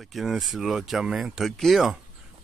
Aqui nesse loteamento aqui, ó,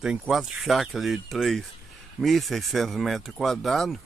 tem quatro chácaras de 3.600 metros quadrados.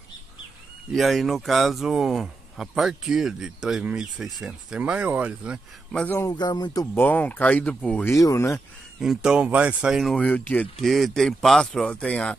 E aí, no caso, a partir de 3.600, tem maiores, né? Mas é um lugar muito bom, caído pro rio, né? Então vai sair no rio Tietê, tem pássaro, tem a,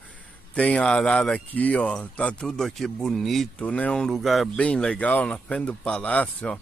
tem a arara aqui, ó, tá tudo aqui bonito, né? Um lugar bem legal, na frente do palácio, ó.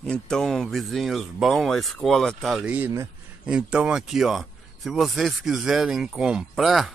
Então, vizinhos bons, a escola tá ali, né? Então aqui, ó, se vocês quiserem comprar,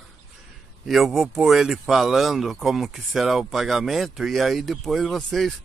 eu vou pôr ele falando como que será o pagamento e aí depois vocês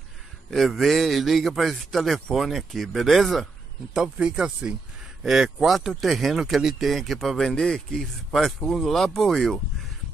é, vê e liga para esse telefone aqui, beleza? Então fica assim. É quatro terrenos que ele tem aqui para vender, que faz fundo lá pro rio.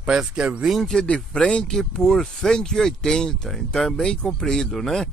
Parece que é 20 de frente por 180, então é bem comprido, né?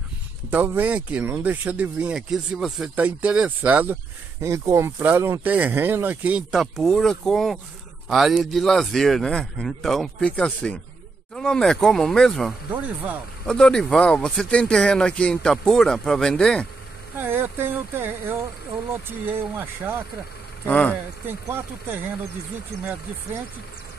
Então vem aqui, não deixa de vir aqui se você está interessado em comprar um terreno aqui em Itapura com área de lazer, né? Então fica assim. Seu nome é como mesmo? Dorival. Ô Dorival, você tem terreno aqui em Itapura para vender? É, eu tenho ter... eu, eu loteei uma chácara que Ah. é- tem quatro terrenos de 20 metros de frente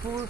por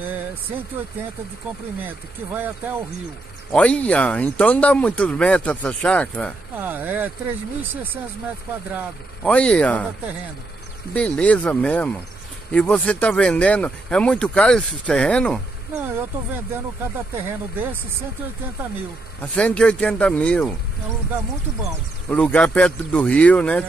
é, 180 de comprimento, que vai até o rio. Olha, então não dá muitos metros essa chácara? Ah, é 3.600 metros quadrados Olha, terreno. beleza mesmo. E você está vendendo, é muito caro esse terreno? Não, eu estou vendendo cada terreno desse 180 mil. A 180 mil. É um lugar muito bom. O lugar perto do rio, né? Do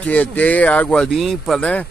Tietê, água limpa, né?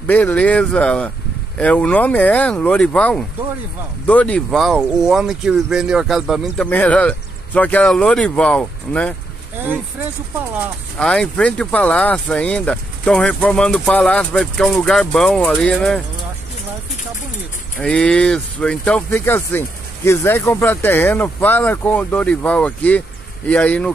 Beleza. É, o nome é Lorival? Dorival. Dorival. O homem que vendeu a casa para mim também era. Só que era Lorival, né? É em frente ao palácio. Ah, em frente ao palácio ainda. Estão reformando o palácio, vai ficar um lugar bom ali, né? Eu acho que vai ficar bonito. Isso, então fica assim. Quiser comprar terreno, fala com o Dorival aqui. E aí, no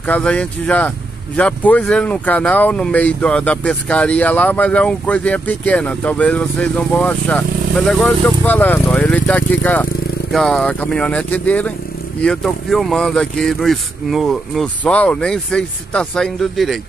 caso, a gente já, já pôs ele no canal, no meio do- da pescaria lá, mas é uma coisinha pequena. Talvez vocês não vão achar. Mas agora eu tô falando, ó, ele tá aqui com a, com a caminhonete dele. E eu tô filmando aqui no, no, no sol, nem sei se tá saindo direito.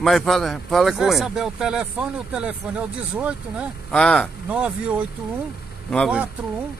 Mas fala, fala Se com ele. saber o telefone, o telefone é o 18, né? Ah, 981 Nove- 41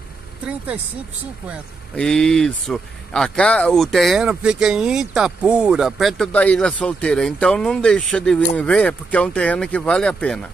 3550. Isso. A ca- O terreno fica em Itapura, perto da Ilha Solteira. Então não deixa de vir ver, porque é um terreno que vale a pena.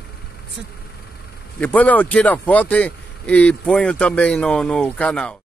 Depois eu tiro a foto e, e ponho também no, no canal.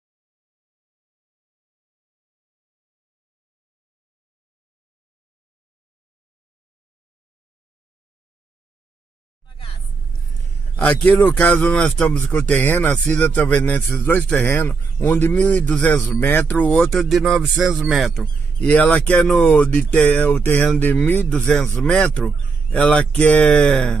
Aqui no caso nós estamos com o terreno, a Cida está vendendo esses dois terrenos, um de 1.200 metros, o outro de 900 metros. E ela quer no de te- o terreno de 1.200 metros, ela quer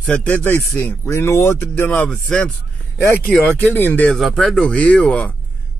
75. E no outro de 900, é aqui, ó, que lindeza, perto do rio, ó,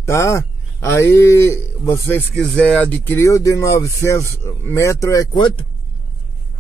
tá? Aí, vocês quiserem adquirir o de 900 metros, é quanto?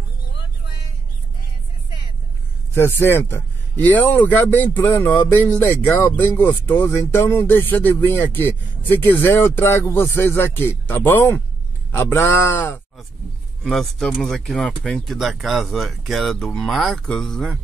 O outro é, é 60. 60. E é um lugar bem plano, ó, bem legal, bem gostoso. Então não deixa de vir aqui. Se quiser, eu trago vocês aqui, tá bom? Abraço! Nós- Nós estamos aqui na frente da casa que era do Marcos, né?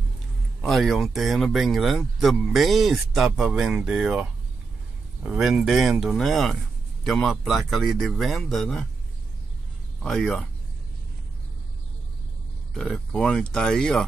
Olha, um terreno bem grande. Também está para vender, ó. Vendendo, né? Tem uma placa ali de venda, né? Aí, ó. O telefone tá aí, ó.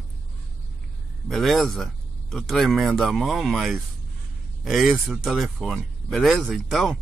Beleza? Tô tremendo a mão, mas é esse o telefone. Beleza? Então?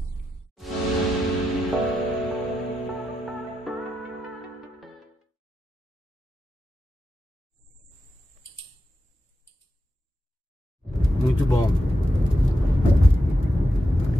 Muito bom.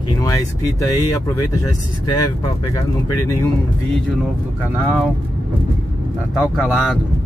Quem não é inscrito aí, aproveita já se inscreve para pegar, não perder nenhum vídeo novo do canal. Natal Calado, para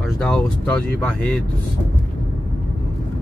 ajudar o Hospital de Barretos.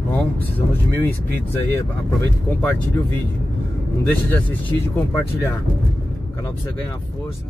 Bom, precisamos de mil inscritos aí. Aproveita e compartilhe o vídeo. Não deixa de assistir e de compartilhar. O canal precisa ganhar força.